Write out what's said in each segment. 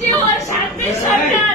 যে ওর শান্তি সরকার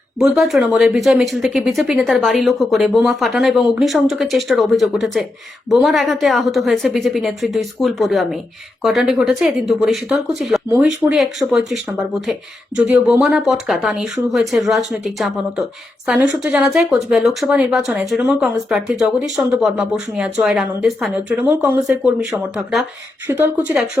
বুধবার তৃণমূলের বিজয় মিছিল থেকে বিজেপি নেতার বাড়ি লক্ষ্য করে বোমা ফাটানো এবং অগ্নিসংযোগের চেষ্টার অভিযোগ উঠেছে। বোমার আঘাতে আহত হয়েছে বিজেপি নেত্রী দুই স্কুল পড়ুয়া মেয়ে ঘটনাটি ঘটেছে এদিন দুপুরে শীতলকুচি ব্লক মহিষমুড়ি একশো পঁয়ত্রিশ নম্বর বুথে। যদিও বোমা না পটকা, তা নিয়ে শুরু হয়েছে রাজনৈতিক চাপানোতর স্থানীয় সূত্রে জানা যায়, কোচবিহার লোকসভা নির্বাচনে তৃণমূল কংগ্রেস প্রার্থী জগদীশ চন্দ্র বর্মা, বসুনিয়া জয়ের আনন্দে স্থানীয় তৃণমূল কংগ্রেসের কর্মী সমর্থকরা শীতলকুচির একশো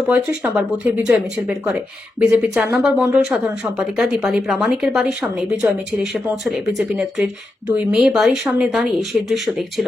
পঁয়ত্রিশ নম্বর বুথে বিজয় মিছিল বের করে। বিজেপি চার নম্বর মণ্ডল সাধারণ সম্পাদিকা দীপালি প্রামাণিকের বাড়ির সামনে বিজয় মিছিল এসে পৌঁছলে বিজেপি নেত্রীর দুই মেয়ে বাড়ির সামনে দাঁড়িয়ে সেই দৃশ্য দেখছিল।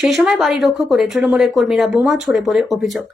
সেই সময় বাড়ি লক্ষ্য করে তৃণমূলের কর্মীরা বোমা ছড়ে পড়ে অভিযোগ।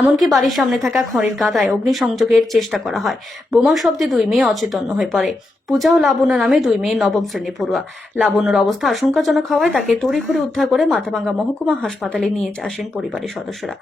এমনকি বাড়ির সামনে থাকা খড়ের কাঁদায় অগ্নিসংযোগের চেষ্টা করা হয়। বোমা শব্দে দুই মেয়ে অচেতন্য হয়ে পড়ে। পূজা ও লাবণ্য নামে দুই মেয়ে নবম শ্রেণির পড়ুয়া। লাবণ্যর অবস্থা আশঙ্কাজনক হওয়ায় তাকে তড়িঘড়ি উদ্ধার করে মাথাভাঙ্গা মহকুমা হাসপাতালে নিয়ে আসেন পরিবারের সদস্যরা।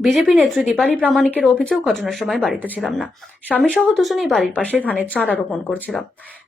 বিজেপি নেত্রী দীপালি প্রামাণিকের অভিযোগ, ঘটনার সময় বাড়িতে ছিলাম না। স্বামী সহ দুজনেই বাড়ির পাশে ধানের চারা রোপণ করছিলাম।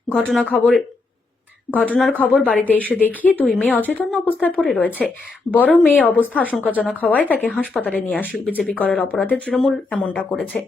ঘটনা খবর ঘটনার খবর বাড়িতে এসে দেখি দুই মেয়ে অচেতন্য অবস্থায় পড়ে রয়েছে বড় মেয়ে অবস্থা আশঙ্কাজনক হওয়ায় তাকে হাসপাতালে নিয়ে আসি বিজেপি করার অপরাধে তৃণমূল এমনটা করেছে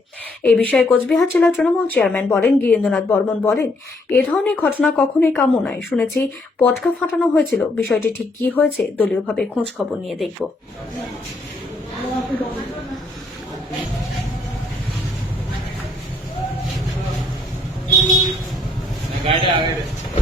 এই বিষয়ে কোচবিহার জেলা তৃণমূল চেয়ারম্যান বলেন গিরেন্দ্রনাথ বর্মন বলেন এ ধরনের ঘটনা কখনোই কাম্য নয় শুনেছি পটকা ফাটানো হয়েছিল বিষয়টি ঠিক কি হয়েছে দলীয়ভাবে খোঁজ খবর নিয়ে দেখব गाड़ी आगे दे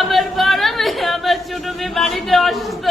আমার বড় মেয়ে আমার ছোট মেয়ে বাড়িতে অসুস্থ।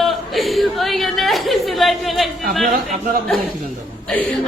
ওইখানে সিলাই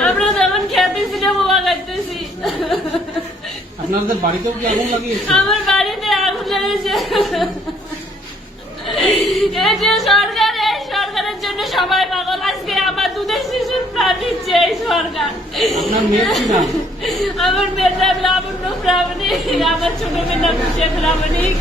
আমরা যেমন খেতে আপনাদের বাড়িতেও কি আগুন লাগিয়েছে? আমার বাড়িতে আগুন লেগেছে। সরকার এই সরকারের জন্য সবাই পাগল। আজকে আমার দুধের শিশুর প্রাণ দিচ্ছে এই সরকার। আপনার মেয়ের কি নাম? আমার মেয়ের নাম লাবণ্য প্রামাণিক আমার ছোট মেয়ের নাম শেখ প্রামাণিক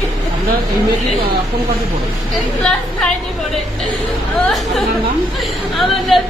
এই মেয়েটি আহ, কোন ক্লাসে পড়ে ক্লাস নাইনে পড়ে। আমার নাম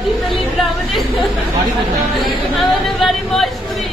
দীপালি প্রামাণিক আমাদের বাড়ি মহেশপুরি।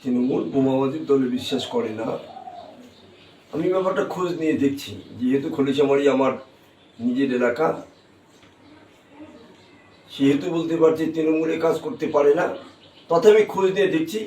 তৃণমূল বোমাবাজির দলে বিশ্বাস করে না। আমি ব্যাপারটা খোঁজ নিয়ে দেখছি। যেহেতু খলিশামারি আমার নিজের এলাকা সেহেতু বলতে পারছি তৃণমূলে কাজ করতে পারে না। তথাপি খোঁজ নিয়ে দেখছি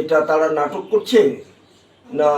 এটা তারা নাটক করছে না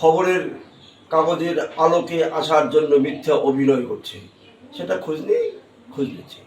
খবরের কাগজের আলোকে আসার জন্য মিথ্যা অভিনয় করছে। সেটা খোঁজ নিয়ে খোঁজ নিচ্ছে।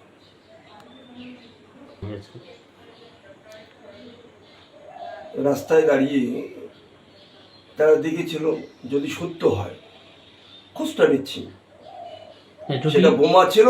রাস্তায় দাঁড়িয়ে তারা দেখেছিল যদি সত্য হয় খোঁজটা নিচ্ছি। সেটা বোমা ছিল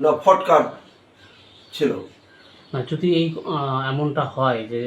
না ফটকার ছিল? না, যদি এই এমনটা হয় যে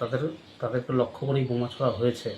তাদের তাদেরকে লক্ষ্য করেই বোমা ছোড়া হয়েছে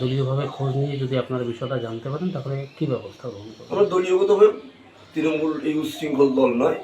দলীয়ভাবে খোঁজ নিয়ে যদি আপনারা বিষয়টা জানতে পারেন তাহলে কি ব্যবস্থা গ্রহণ করবেন? আমরা দলীয়গতভাবে তৃণমূল এই উচ্ছৃঙ্খল দল নয়।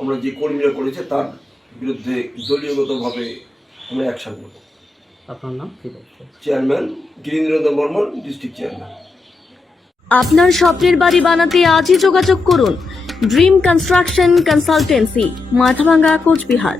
আমরা যে কর্মীরা করেছে তার বিরুদ্ধে দলীয়গতভাবে আমরা অ্যাকশন নেব। আপনার নাম কি chairman Girindranath Barman district chairman. আপনার স্বপ্নের বাড়ি বানাতে আজই যোগাযোগ করুন। Dream construction consultancy Mathabhanga, Cooch Behar.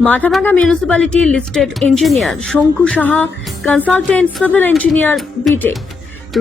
Mathabhanga municipality listed engineer Shanku Saha consultant civil engineer BTech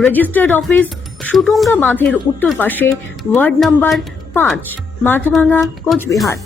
registered office Sutunga বাঁধের উত্তর পাশে ওয়ার্ড নাম্বার পাঁচ, মাথাভাঙ্গা, কোচবিহার।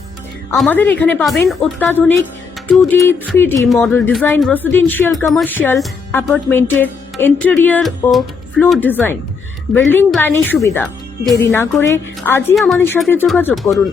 আমাদের এখানে পাবেন অত্যাধুনিক two D three D model design residential commercial অ্যাপার্টমেন্টের ইন্টেরিয়র ও ফ্লোর ডিজাইন বিল্ডিং প্ল্যানের সুবিধা দেরি না করে আজই আমাদের সাথে যোগাযোগ করুন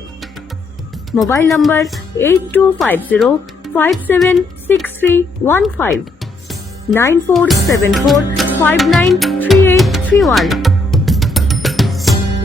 mobile number eight two five zero five seven six three one five nine four seven four five nine three eight three one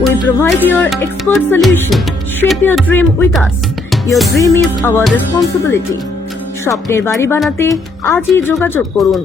We provide your expert solution. Shape your dream with us. Your dream is our responsibility. স্বপ্নের বাড়ি বানাতে আজই যোগাযোগ করুন